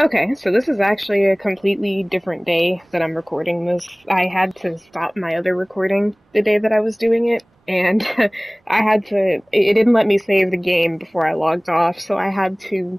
Okay, so this is actually a completely different day that I'm recording this. I had to stop my other recording the day that I was doing it, and I had to. It didn't let me save the game before I logged off, so I had to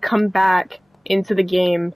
come back into the game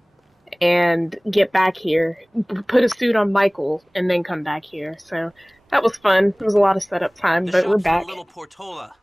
and get back here, put a suit on Michael, and then come back here. So that was fun. It was a lot of setup time, The but we're back. Little Portola.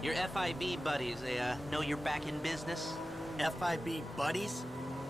Your FIB buddies, they uh, know you're back in business? FIB buddies?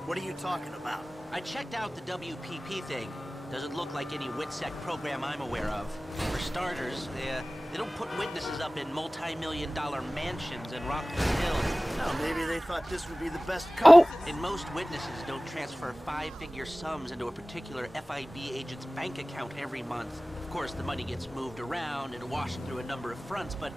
What are you talking about? I checked out the WPP thing. Doesn't look like any WITSEC program I'm aware of. For starters, they, uh, they don't put witnesses up in multi-million dollar mansions in Rockford Hills. No, maybe they thought this would be the best Oh. And most witnesses don't transfer five-figure sums into a particular FIB agent's bank account every month. Of course, the money gets moved around and washed through a number of fronts, but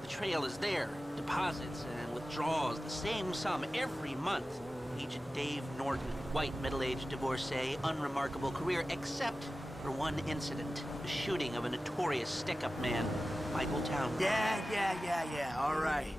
the trail is there. Deposits and withdrawals, the same sum every month. Agent Dave Norton, white middle-aged divorcee, unremarkable career, except for one incident. The shooting of a notorious stick-up man, Michael Town. Yeah, yeah, yeah, yeah, all right.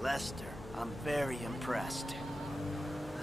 Lester, I'm very impressed.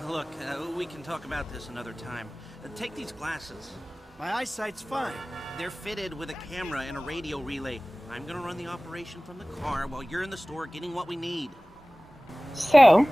Look, uh, we can talk about this another time. Uh, take these glasses. My eyesight's fine. They're fitted with a camera and a radio relay. I'm gonna run the operation from the car while you're in the store getting what we need. So,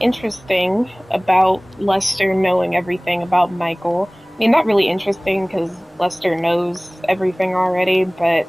interesting about Lester knowing everything about Michael. I mean, not really interesting because Lester knows everything already, but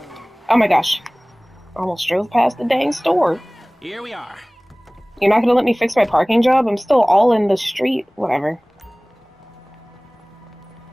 oh my gosh, almost drove past the dang store. Here we are. You're not gonna let me fix my parking job? I'm still all in the street. Whatever.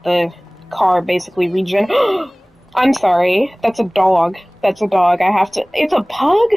The car basically regen. I'm sorry. That's a dog. That's a dog. I have to. It's a pug?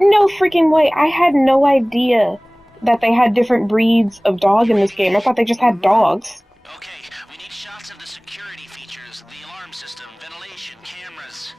No freaking way. I had no idea that they had different breeds of dog in this game. I thought they just had dogs. Okay, we need shots of the security features, the alarm system, ventilation, cameras.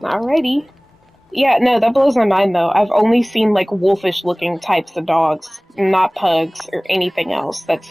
Alrighty. Yeah, no, that blows my mind though. I've only seen like wolfish looking types of dogs, not pugs or anything else. That's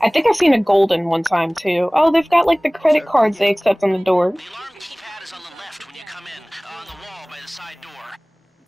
I think I've seen a golden one time too. Oh, they've got like the credit cards they accept on the door. The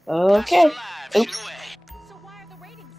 Uh, so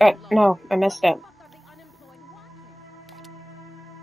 low? no, I messed up. How about the unemployed watching?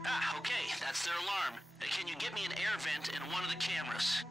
Ah, okay, that's their alarm. Uh, Can you get me an air vent in one of the cameras?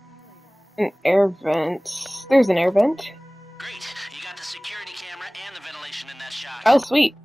An air vent. There's an air vent. Great, you got the security camera and the ventilation in that shot. Oh, sweet.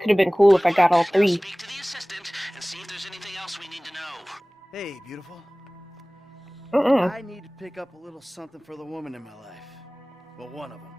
Could have been cool if I got all three. speak to the assistant and see if there's anything else we need to know. Hey, beautiful. Uh-uh. I need to pick up a little something for the woman in my life. Well, one of them.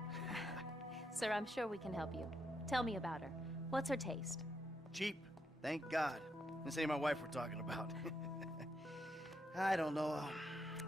Sir, I'm sure we can help you. Tell me about her. What's her taste? Cheap, thank God. This ain't my wife we're talking about. I don't know.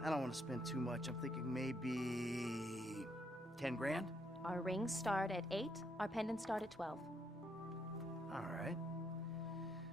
I don't want to spend too much. I'm thinking maybe 10 grand? Our rings start at 8, our pendants start at 12. All right.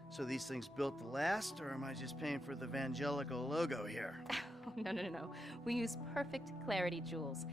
So these things built to last, or am I just paying for the Vangelico logo here? Oh, no, no, no, no. We use perfect clarity jewels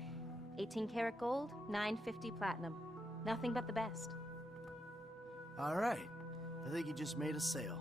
18 karat gold, 950 platinum. Nothing but the best. All right. I think you just made a sale.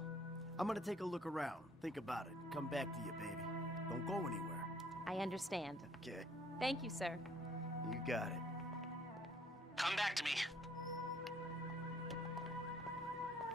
I'm gonna take a look around, think about it, come back to you, baby. Don't go anywhere. I understand. Okay, Thank you, sir. you got it. Come back to me.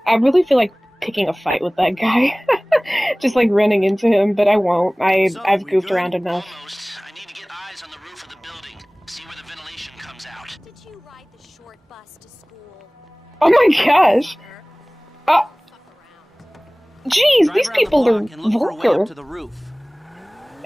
I really feel like picking a fight with that guy. Just like running into him, but I won't. I So, I've goofed around enough. Almost. Oh my gosh. Uh, Fuck around. jeez, Drive these around the people are block and look for a way vulgar. up to the roof.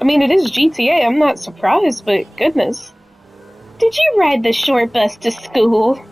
I mean, it is GTA. I'm not surprised, but goodness. Did you ride the short bus to school?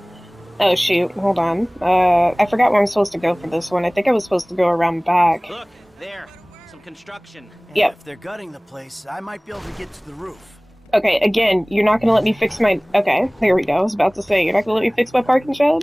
Oh shoot, hold on. Uh, I forgot where I'm supposed to go for this one. I think I was supposed to go around back. Look, there. Some construction. Yeah, Yep. If they're gutting the place, I might be able to get to the roof. Okay, again, you're not gonna let me fix my. Okay, there we go. I was about to say, you're not gonna let me fix my parking job?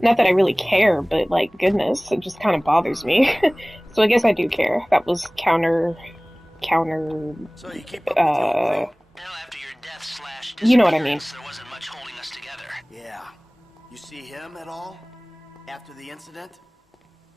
Not that I really care, but like, goodness, it just kind of bothers me. so I guess I do care. That was counter. counter. So you keep up with the old Uh. crew? Well, after your death slash You know what I mean. there wasn't much holding us together. Yeah. You see him at all? After the incident?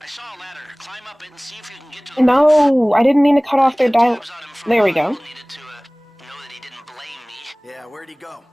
I saw a ladder. Climb up it and see if you can get to the No, I didn't mean to cut off their Kept dial. tabs on him for a There we go. To uh, know that he didn't blame me. Yeah, where'd he go?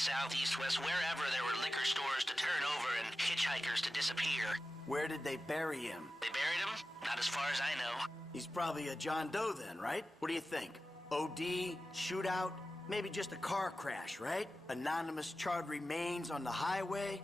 North, south, east, west, wherever there were liquor stores to turn over and hitchhikers to disappear. Where did they bury him? They buried him? Not as far as I know. He's probably a John Doe then, right? What do you think? OD, shootout, maybe just a car crash, right? Anonymous charred remains on the highway.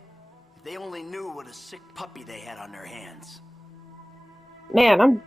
If they only knew what a sick puppy they had on their hands. Man, I'm.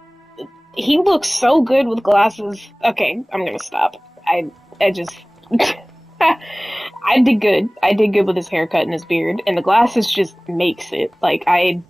He looks so good with glasses. Okay, I'm gonna stop. I I just. I did good. I did good with his haircut and his beard, and the glasses just makes it. Like I.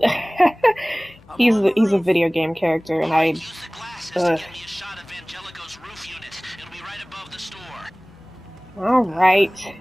he's on he's a video game character, and I. A. All right.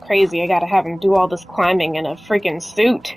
Crazy. I gotta have him do all this climbing in a freaking suit.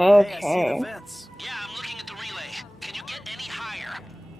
Okay. the vents. Yeah, I'm looking at the relay. Can you get any higher?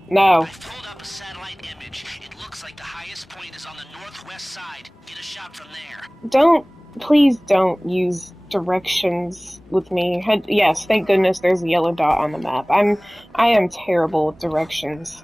No. I've pulled up a satellite image. It looks like the highest point is on the northwest side. Get a shot from there. Don't. Please don't use directions with me. Had- Yes, thank goodness there's a yellow dot on the map. I'm. I am terrible with directions.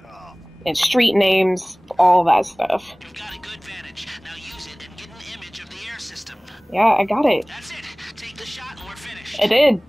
And street names, all that stuff. You've got a good vantage. Now use it and get an image of the air system. Yeah, I got it. That's it. Take the shot and we're finished. I did.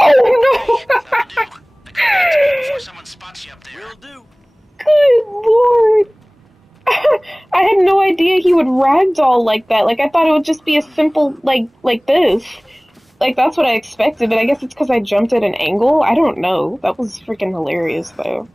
Oh no! Good lord. I had no idea he would ragdoll like that. Like I thought it would just be a simple like like this. Like that's what I expected, but I guess it's because I jumped at an angle. I don't know. That was freaking hilarious though.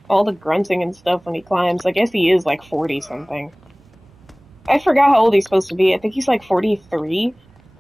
All the grunting and stuff when he climbs. I guess he is like forty something. I forgot how old he's supposed to be. I think he's like forty three.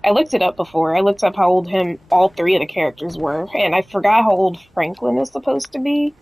I looked it up before. I looked up how old him all three of the characters were, and I forgot how old Franklin is supposed to be.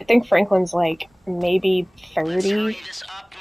I think Franklin's like maybe thirty. up,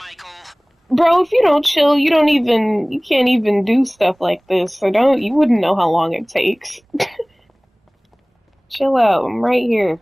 Bro, if you don't chill, you don't even you can't even do stuff like this. So don't you wouldn't know how long it takes. chill out. I'm right here.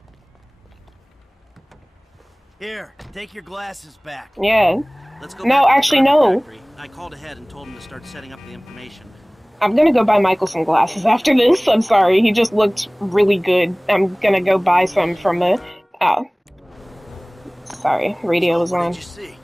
Here, take your glasses back. Yeah. Let's go. No, back to the actually, no. factory. I called ahead and told him to start setting up the information. I'm gonna go buy Michael some glasses after this. I'm sorry, he just looked really good. I'm gonna go buy some from a. Oh. Sorry, radio was on. did you see?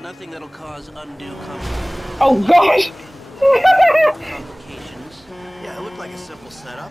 Nothing that'll cause undue compl- Oh gosh! complications. Yeah, it looked like a simple setup.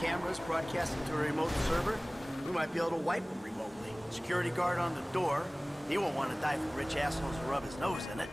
Cameras broadcasting to a remote server. We might be able to wipe them remotely. Security guard on the door. He won't want to die for rich assholes who rub his nose in it.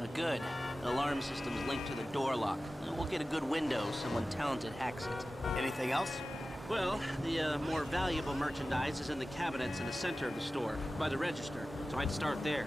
Uh, good. Alarm system's linked to the door lock. Uh, We'll get a good window. Someone talented hacks it. Anything else? Well, the uh, more valuable merchandise is in the cabinets in the center of the store, by the register. So I'd start there.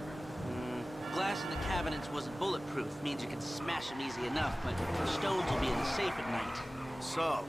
Glass in the cabinets wasn't bulletproof. Means you can smash them easy enough, but the stones will be in the safe at night. So,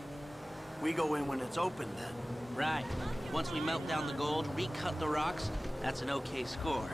we go in when it's open then. Right. Once we melt down the gold, recut the rocks, that's an okay score.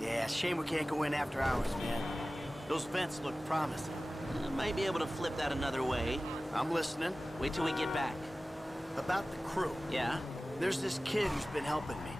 Yeah, shame we can't go in after hours, man. Those vents look promising. Uh, might be able to flip that another way. I'm listening. Wait till we get back. About the crew. Yeah? There's this kid who's been helping me.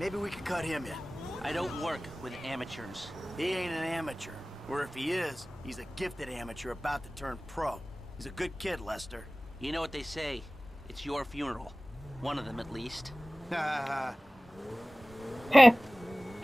Maybe we could cut him in. I don't work with amateurs. He ain't an amateur. Or if he is, he's a gifted amateur about to turn pro. He's a good kid, Lester. You know what they say. It's your funeral. One of them, at least. Ha Heh.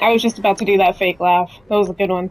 I was just about to do that fake laugh. That was a good one.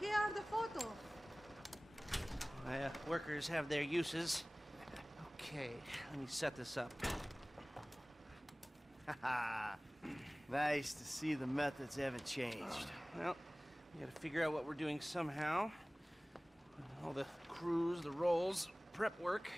Here are the photos. My uh, workers have their uses. Okay, let me set this up. ha. nice to see the methods haven't changed. Well, we gotta figure out what we're doing somehow. All the crews, the rolls, prep work.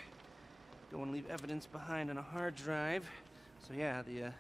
Don't want to leave evidence behind on a hard drive. So yeah, the uh,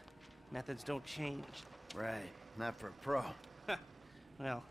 methods don't change. Right, not for a pro. Well,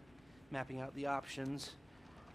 mapping out the options,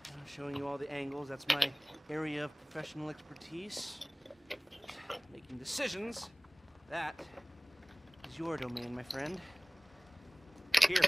uh, showing you all the angles. That's my area of professional expertise. Making decisions. That is your domain, my friend. Here.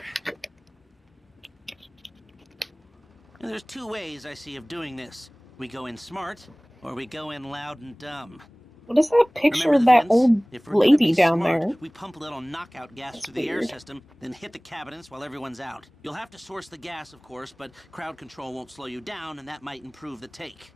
And there's two ways I see of doing this. We go in smart, or we go in loud and dumb. What is that picture of that old If we're gonna lady down smart, there? We pump a little knockout gas That's through the air system, then hit the cabinets while everyone's out. You'll have to source the gas, of course, but crowd control won't slow you down, and that might improve the take.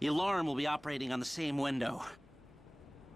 The alarm will be operating on the same window.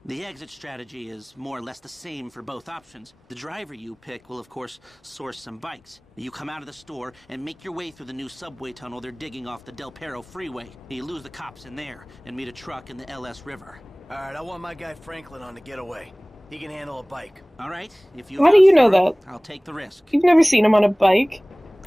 The exit strategy is more or less the same for both options. The driver you pick will, of course, source some bikes. You come out of the store and make your way through the new subway tunnel they're digging off the Del Perro freeway. You lose the cops in there and meet a truck in the LS River. All right, I want my guy Franklin on the getaway. He can handle a bike. All right? If you How do you know that? I'll take the risk. You've never seen him on a bike.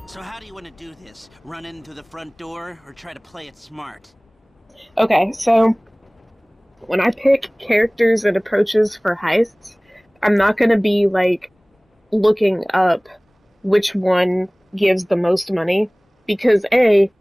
So how do you want to do this? Run in through the front door or try to play it smart? Okay, so when I pick characters and approaches for heists, I'm not gonna be like looking up which one gives the most money because A,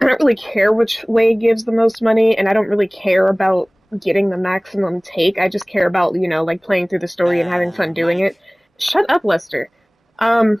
I don't really care which way gives the most money, and I don't really care about getting the maximum take. I just care about, you know, like playing through the story and having fun doing it. Shut up, Lester. Um,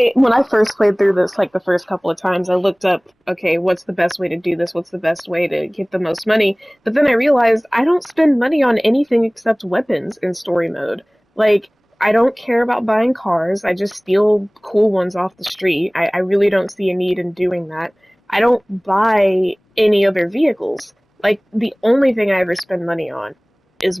when I first played through this, like the first couple of times, I looked up, okay, what's the best way to do this? What's the best way to get the most money? But then I realized I don't spend money on anything except weapons in story mode. Like, I don't care about buying cars. I just steal cool ones off the street. I, I really don't see a need in doing that. I don't buy any other vehicles. Like, the only thing I ever spend money on is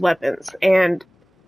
weapons. And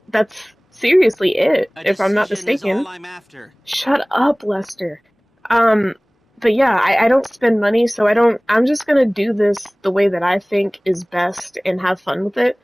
that's seriously it, A if I'm not mistaken. I'm after. Shut up, Lester. Um, but yeah, I, I don't spend money, so I don't. I'm just gonna do this the way that I think is best and have fun with it.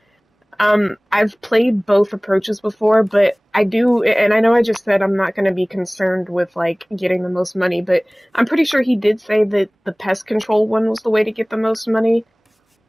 Um, I've played both approaches before, but I do, and I know I just said I'm not gonna be concerned with like getting the most money, but I'm pretty sure he did say that the pest control one was the way to get the most money.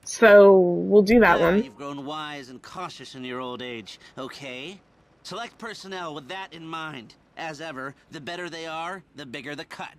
So we'll do that Ah, one. You've grown wise and cautious in your old age. Okay. Select personnel with that in mind. As ever, the better they are, the bigger the cut.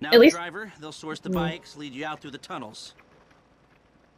Now At the least- driver, they'll source the Mm. bikes, lead you out through the tunnels.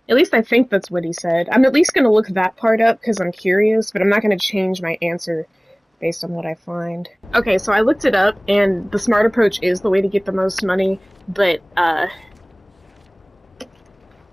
At least I think that's what he said. I'm at least gonna look that part up because I'm curious, but I'm not gonna change my answer based on what I find. Okay, so I looked it up, and the smart approach is the way to get the most money, but uh,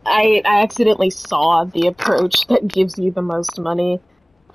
I I accidentally saw the approach that gives you the most money.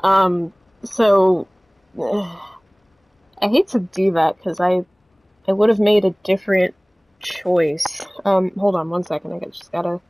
Um, so I hate to do that because I I would have made a different choice. Um, hold on one second. I just gotta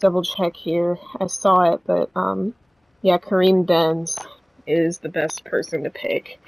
double check here. I saw it, but um, yeah, Karim Denz is the best person to pick.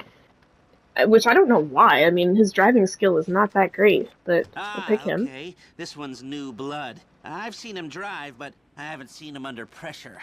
Uh, Which I don't know why. I mean, his driving skill is not that great, but we'll Ah, pick him. okay. This one's new blood. I've seen him drive, but I haven't seen him under pressure.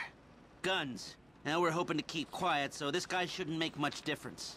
Guns. Now we're hoping to keep quiet, so this guy shouldn't make much difference.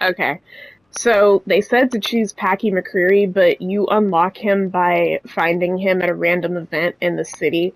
Okay. So they said to choose Packie McReary, but you unlock him by finding him at a random event in the city,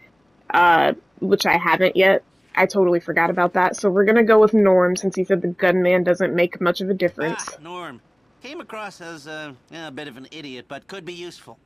uh, which I haven't yet. I totally forgot about that. So we're gonna go with Norm since he said the gunman doesn't make much of a difference. Ah, Norm. Came across as uh, a bit of an idiot, but could be useful.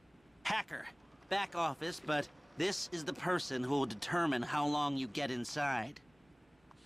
Hacker. Back office, but this is the person who will determine how long you get inside.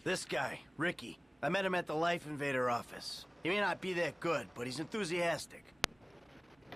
This guy, Ricky. I met him at the Lifeinvader office. He may not be that good, but he's enthusiastic.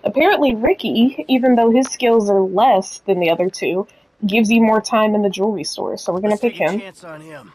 Apparently, Ricky, even though his skills are less than the other two, gives you more time in the jewelry store. So we're gonna Let's pick take a him. chance on him.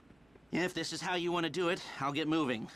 If this is how you want to do it, I'll get moving.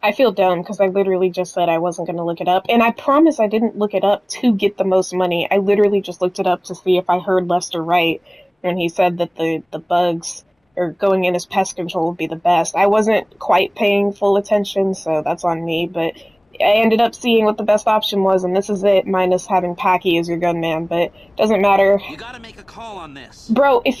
I feel dumb because I literally just said I wasn't going to look it up. And I promise I didn't look it up to get the most money. I literally just looked it up to see if I heard Lester right when he said that the, the bugs or going in as pest control would be the best. I wasn't quite paying full attention, so that's on me. But I ended up seeing what the best option was, and this is it, minus having Packie as your gunman. But doesn't matter. You gotta make a call on this. Bro, if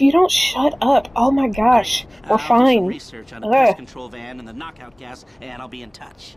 you don't shut up, oh my gosh, Uh, we're I'll do fine. research on the Ugh. pest control van and the knockout gas, and I'll be in touch.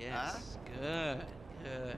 Yes, good, good.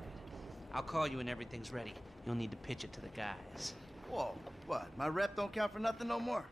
I'll call you when everything's ready. You'll need to pitch it to the guys. Whoa, what? My rep don't count for nothing no more.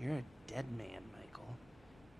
You're a dead man,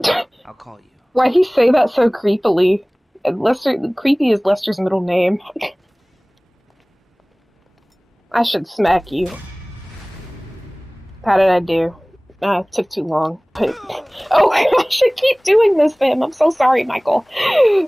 Michael. I'll call you. Why'd he say that so creepily? And Lester, creepy is Lester's middle name. I should smack you. How did I do? Uh, it took too long. But, oh, I should keep doing this, fam. I'm so sorry, Michael.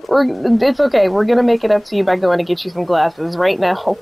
We're, it's okay. We're gonna make it up to you by going to get you some glasses right now.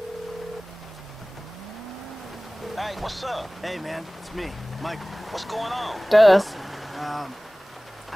Hey, what's up? Hey, man, it's me, Michael. What's going on? Duh.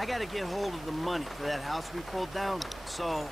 I gotta get hold of the money for that house we pulled down, so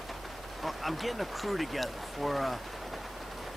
uh, I'm getting a crew together for, uh,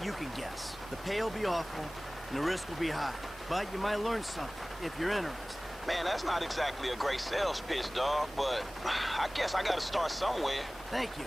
you can guess. The pay will be awful, and the risk will be high. But you might learn something, if you're interested. Man, that's not exactly a great sales pitch, dog, but I guess I gotta start somewhere. Thank you.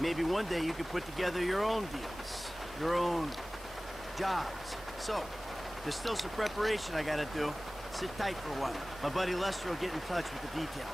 Maybe one day you could put together your own deals, your own jobs. So, there's still some preparation I gotta do. Sit tight for a while. My buddy Lester will get in touch with the details.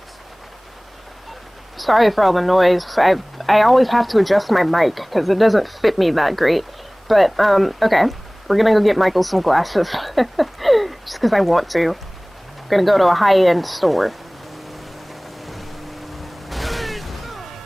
Sorry for all the noise. I I always have to adjust my mic because it doesn't fit me that great. But um, okay, we're gonna go get Michael some glasses just because I want to. We're gonna go to a high-end store.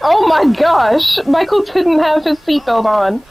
Oh my gosh! Michael didn't have his seatbelt on.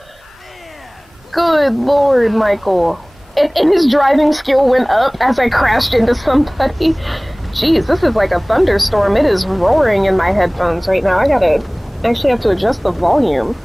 Good lord, Michael. And, and his driving skill went up as I crashed into somebody. Jeez, this is like a thunderstorm. It is roaring in my headphones right now. I gotta actually have to adjust the volume.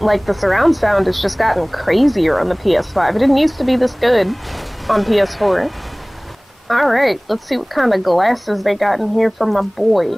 Like the surround sound has just gotten crazier on the PS5. It didn't used to be this good on PS4. Alright, let's see what kind of glasses they got in here for my boy.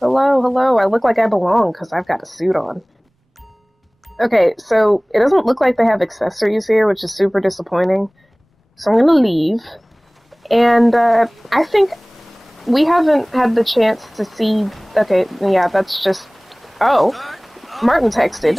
Hello, hello. I look like I belong because I've got a suit on. Okay, so it doesn't look like they have accessories here, which is super disappointing. So I'm gonna leave. And uh, I think we haven't had the chance to see. Okay, yeah, that's just. Oh, Martin texted.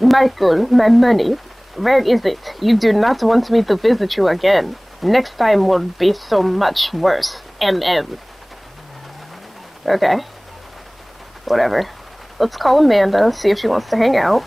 Michael, my money. Where is it? You do not want me to visit you again. Next time will be so much worse. MM. Okay. Whatever. Let's call Amanda, see if she wants to hang out.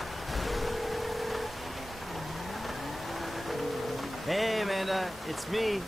It's me,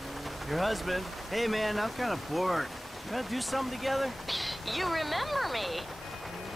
your husband. Hey, man, I'm kind of bored. You Wanna do something together? You remember me?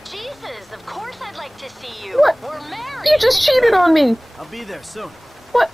Jesus, of course I'd like to see you. What? We're married. You just cheated on me! I'll be there soon. What?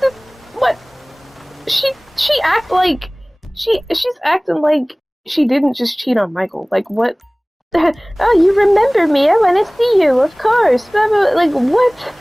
The, what? She she act like she she's acting like she didn't just cheat on Michael. Like what? oh, you remember me? I want to see you, of course. Blah, blah, like what?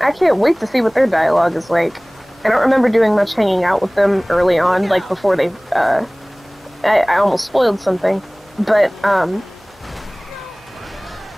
I can't wait to see what their dialogue is like. I don't remember doing much hanging out with them early on, like before they. Uh, I, I almost spoiled something, but um,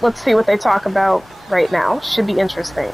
let's see what they talk about right now. Should be interesting.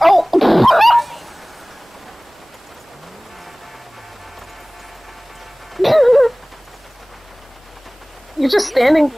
Oh! You're just standing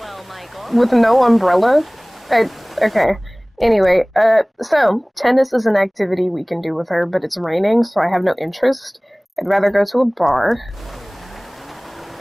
with no umbrella? I, okay. Anyway, uh, so, tennis is an activity we can do with her, but it's raining, so I have no interest. I'd rather go to a bar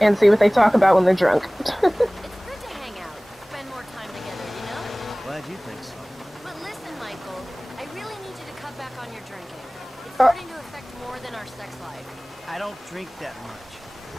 and see what they talk about when they're drunk. It's good to hang out, spend more time together, you know? Glad you think so. But listen, Michael, I really need you to cut back on your drinking. It's Uh. starting to affect more than our sex life. I don't drink that much.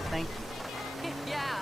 Thank you. yeah,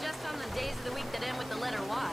just on the days of the week that end with the letter Y.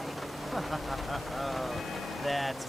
That's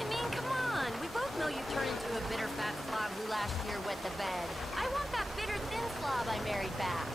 I mean, come on. We both know you turned into a bitter fat slob who last year wet the bed. I want that bitter thin slob I married back.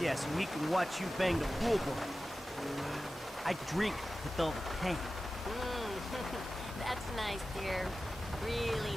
yeah, so he can watch you bang the pool boy. I drink to dull the pain. Mm, that's nice, dear. Really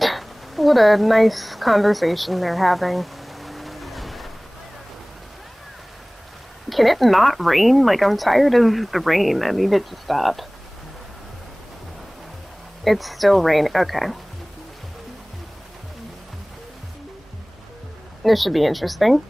nice. what a nice conversation they're having. Can it not rain? Like, I'm tired of the rain. I need it to stop. It's still raining. Okay. This should be interesting.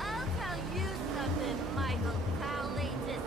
I'll tell you something, Michael Powlatus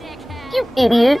dickhead. You idiot.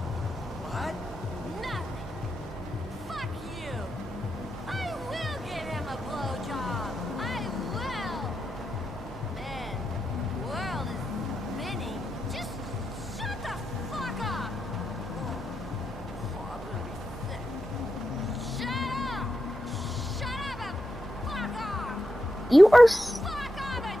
You are. S- Fuck off and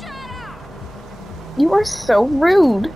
shut up! you are so rude.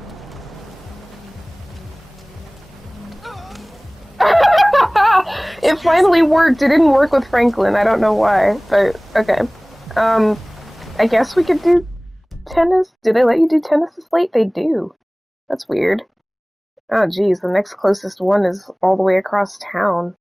it finally worked. It didn't work with Franklin. I don't know why, but okay. Um, I guess we could do tennis. Do they let you do tennis this late? They do. That's weird. Oh, geez, the next closest one is all the way across town.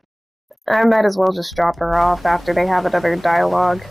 I might as well just drop her off after they have another dialogue.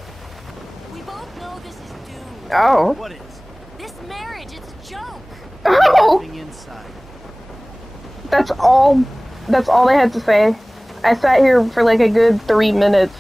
We both know this is doomed. Oh. What is? This marriage, it's a joke. Oh! That's all. That's all they had to say. I sat here for like a good three minutes,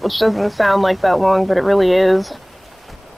which doesn't sound like that long, but it really is.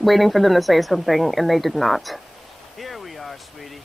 Waiting for them to say something, and they did not. Here we are, sweetie.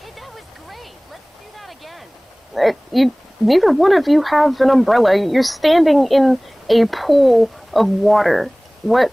Hey, that was great. Let's do that again. It, you, neither one of you have an umbrella. You're standing in a pool of water. What?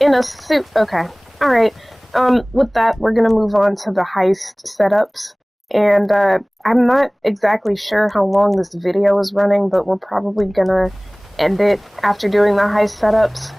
In a suit? Okay. All right. Um, with that, we're gonna move on to the heist setups. And uh, I'm not exactly sure how long this video is running, but we're probably gonna end it after doing the heist setups.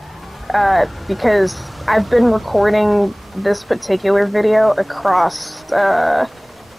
Uh, because I've been recording this particular video across uh,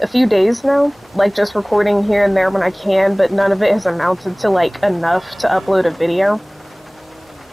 a few days now, like just recording here and there when I can, but none of it has amounted to like enough to upload a video.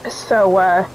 So, uh,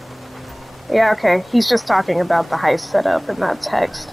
yeah, okay, he's just talking about the heist setup in that text.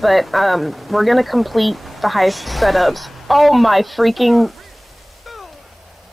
But, um, we're gonna complete the heist setups. Oh my freaking.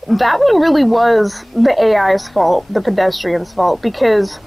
That one really was the AI's fault, the pedestrian's fault, because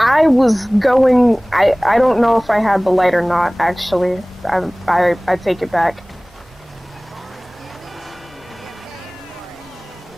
I was going. I, I don't know if I had the light or not, actually. I, I, I take it back.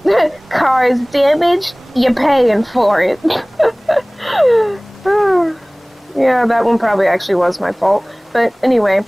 Car is damaged, you're paying for it. yeah, that one probably actually was my fault. But anyway,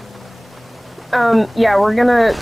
um, yeah, we're gonna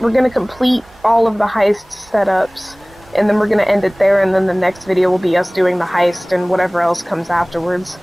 we're gonna complete all of the heist setups, and then we're gonna end it there. And then the next video will be us doing the heist and whatever else comes afterwards.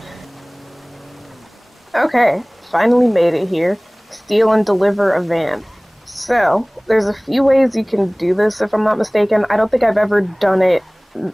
Okay, finally made it here. Steal and deliver a van. So, there's a few ways you can do this if I'm not mistaken. I don't think I've ever done it,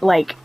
like,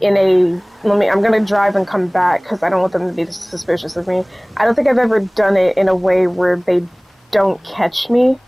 in a... Let me... I'm gonna drive and come back because I don't want them to be suspicious of me. I don't think I've ever done it in a way where they don't catch me.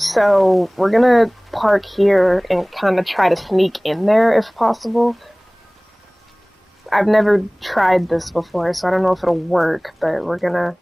So, we're gonna park here and kind of try to sneak in there if possible. I've never tried this before, so I don't know if it'll work, but we're gonna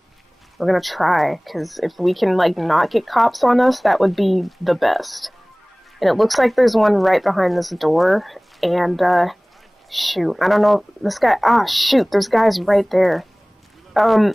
we're gonna try because if we can like not get cops on us, that would be the best. And it looks like there's one right behind this door, and uh, shoot, I don't know this guy. Ah, shoot, there's guys right there. Um,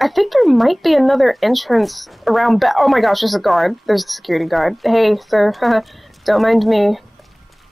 I think there might be another entrance around. Ba- oh my gosh, there's a guard. There's a security guard. Hey, sir, don't mind me.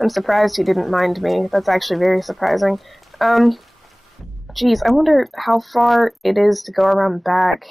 I'm surprised he didn't mind me. That's actually very surprising. Um, geez, I wonder how far it is to go around back.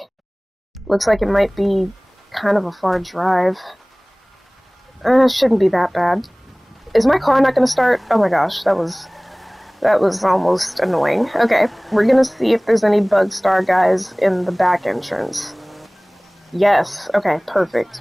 Looks like it might be kind of a far drive. Uh, shouldn't be that bad. Is my car not gonna start? Oh my gosh, that was... That was almost annoying. Okay, we're gonna see if there's any Bug Star guys in the back entrance. Yes, okay, perfect.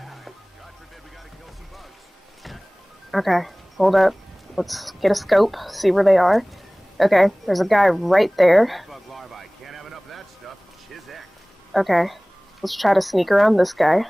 Okay, hold up. Let's get a scope, see where they are. Okay, there's a guy right there. Okay, let's try to sneak around this guy.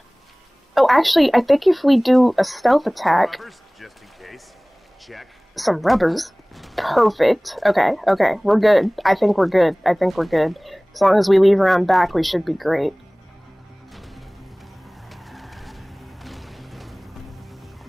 Oh, actually, I think if we do a stealth attack... Just in case. Check. Some rubbers. Perfect. Okay, okay, we're good. I think we're good. I think we're good. As long as we leave around back, we should be great.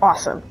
Awesome.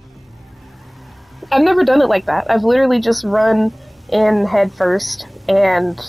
I've never done it like that. I've literally just run in head first and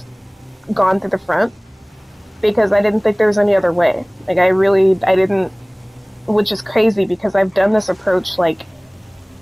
gone through the front because I didn't think there was any other way. Like I really I didn't which is crazy because I've done this approach like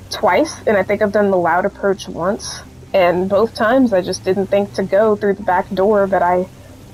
twice and I think I've done the loud approach once and both times I just didn't think to go through the back door that I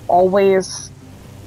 always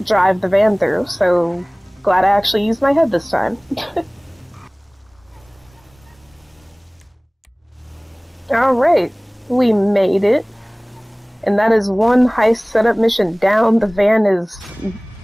drive the van through. So glad I actually used my head this time. Alright, we made it. And that is one heist setup mission down. The van is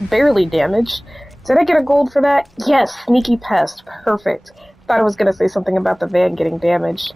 barely damaged. Did I get a gold for that? Yes, sneaky pest. Perfect. Thought I was gonna say something about the van getting damaged.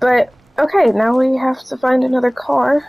But Okay, now we have to find another car.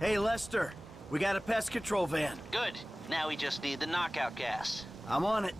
Hey, Lester. We got a pest control van. Good. Now we just need the knockout gas. I'm on it.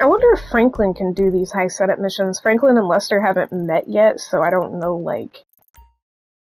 I wonder if Franklin can do these high setup missions. Franklin and Lester haven't met yet, so I don't know, like...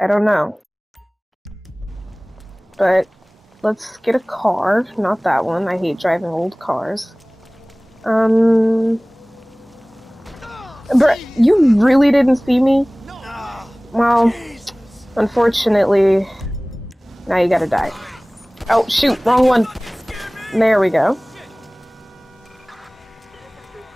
I don't know. But let's get a car. Not that one. I hate driving old cars. Um... Brett, you really didn't see me? Well, unfortunately, now you gotta die. Oh, shoot, wrong one. There we go.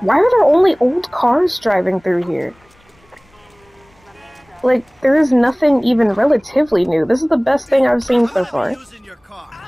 Why are there only old cars driving through here? Like, there is nothing even relatively new. This is the best thing I've seen so far. Using your car.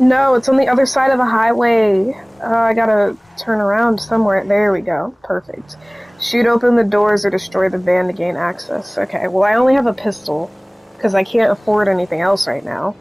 No, it's on the other side of the highway. Uh, I gotta turn around somewhere. There we go. Perfect. Shoot open the doors or destroy the van to gain access. Okay, well I only have a pistol, because I can't afford anything else right now.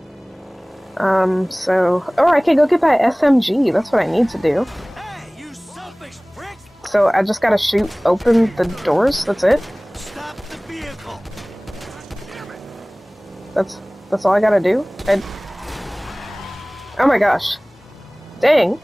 Um, so... Or I could go get that SMG. That's what I need to do. Hey, you selfish prick! So I just gotta shoot open the doors. That's it. Stop the vehicle! That's that's all I gotta do. I... Oh my gosh. Dang.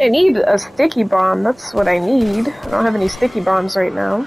I need a sticky bomb. That's what I need. I don't have any sticky bombs right now.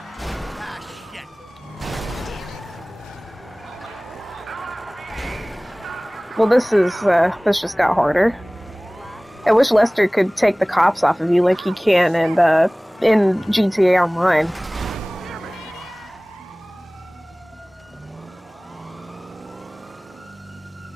Well, this is, uh, this just got harder. I wish Lester could take the cops off of you like he can and, uh, in GTA Online.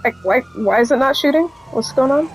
Like, why, why is it not shooting? What's going on?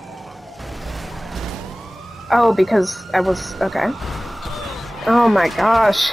Oh, because I was, okay. Oh my gosh.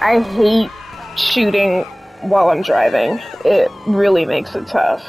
I hate shooting while I'm driving. It really makes it tough.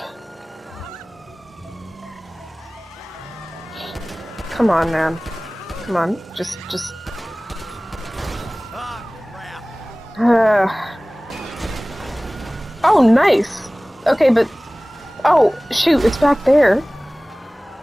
Come on, man. Come on, just, just. Uh. Oh, nice. Okay, but oh shoot, it's back there.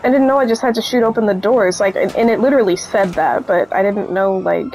I didn't know I just had to shoot open the doors, like, and, and it literally said that, but I didn't know, like.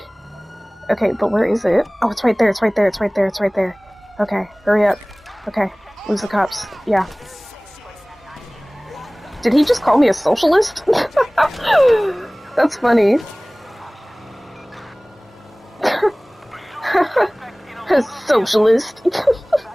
Okay, but where is it? Oh, it's right there. It's right there. It's right there. It's right there. Okay, hurry up. Okay, lose the cops. Yeah. Did he just call me a socialist? That's funny. a socialist.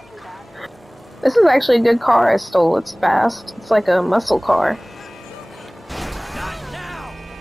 this is actually a good car I stole. It's fast. It's like a muscle car.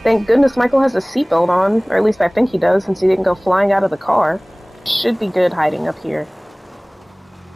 Thank goodness Michael has a seatbelt on, or at least I think he does, since he didn't go flying out of the car. Should be good hiding up here.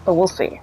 But we'll see.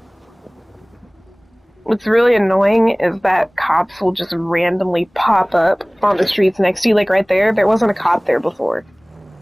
What's really annoying is that cops will just randomly pop up on the streets next to you, like right there. There wasn't a cop there before.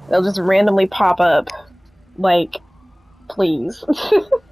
They'll just randomly pop up. Like, please.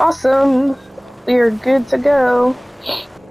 awesome! We are good to go.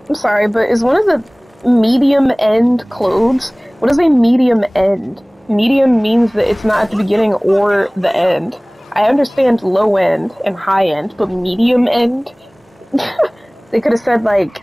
I'm sorry, but is one of the medium end clothes? What is a medium end? Medium means that it's not at the beginning or the end. I understand low end and high end, but medium end? they could have said, like,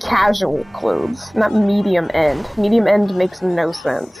casual clothes, not medium end. Medium end makes no sense.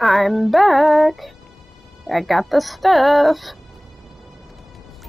I'm back. I got the stuff.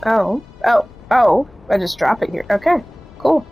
Oh, oh, oh, I just drop it here. Okay, cool.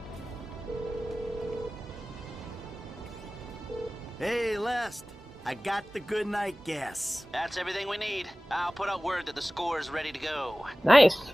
Hey, Lest. I got the good night gas. That's everything we need. I'll put out word that the score is ready to go. Nice.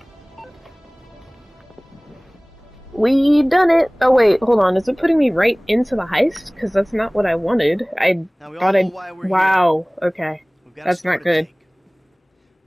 We done it. Oh wait, hold on. Is it putting me right into the heist? Because that's not what I wanted. I Now, we all thought I. Wow. Okay. Got a That's not good.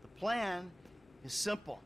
The plan is simple,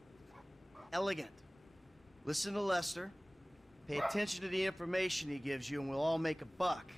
elegant. Listen to Lester, pay attention to the information he gives you, and we'll all make a buck.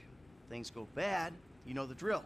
If things go bad, you know the drill.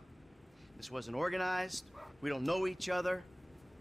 This wasn't organized. We don't know each other.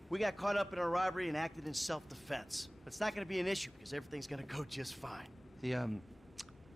We got caught up in a robbery and acted in self-defense. But it's not going to be an issue because everything's going to go just fine. The um,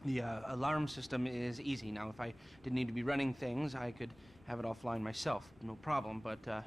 the uh, alarm system is easy. Now, if I didn't need to be running things, I could have it offline myself, no problem. But uh,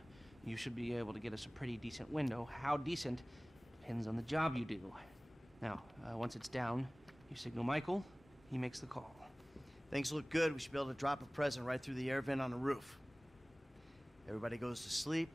you should be able to get us a pretty decent window. How decent depends on the job you do. Now, uh, once it's down, you signal Michael. He makes the call. Things look good. We should be able to drop a present right through the air vent on the roof. Everybody goes to sleep.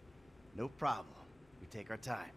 No problem. We take our time.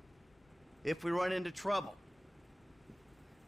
If we run into trouble,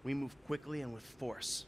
we move quickly and with force.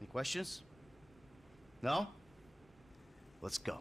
Any questions? No? Let's go.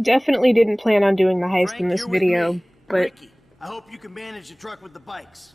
Definitely didn't plan on doing the heist Frank, in this video, but Rickie, I hope you can manage the truck with the bikes.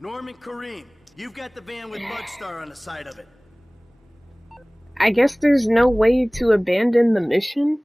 Norman Karim, you've got the van with Bugstar on the side of it. I guess there's no way to abandon the mission,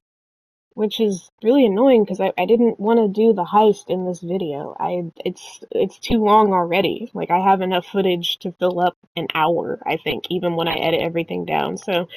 which is really annoying because I, I didn't want to do the heist in this video. I it's it's too long already. Like I have enough footage to fill up an hour, I think, even when I edit everything down. So,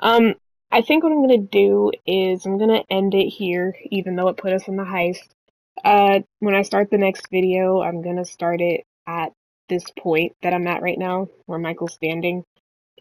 um, I think what I'm gonna do is I'm gonna end it here, even though it put us in the heist. Uh, when I start the next video, I'm gonna start it at this point that I'm at right now, where Michael's standing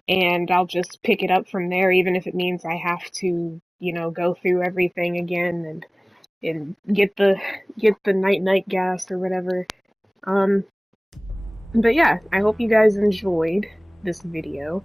and I'll just pick it up from there, even if it means I have to, you know, go through everything again and and get the get the night night gas or whatever. Um, but yeah, I hope you guys enjoyed this video.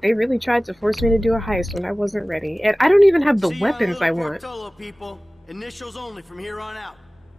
They really tried to force me to do a heist when I wasn't ready, and I don't even have the See weapons I want. Portola, people. Initials only from here on out.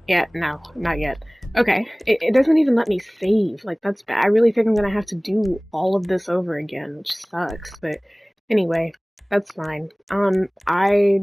Yeah, no, not yet. Okay, it, it doesn't even let me save. Like, that's bad. I really think I'm gonna have to do all of this over again, which sucks. But anyway, that's fine. Um, I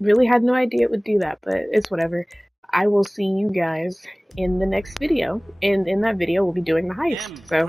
really had no idea it would do that, but it's whatever. I will see you guys in the next video, and in that video, we'll be doing the heist. Em, So,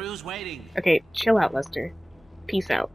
okay, chill out, Lester. Peace out.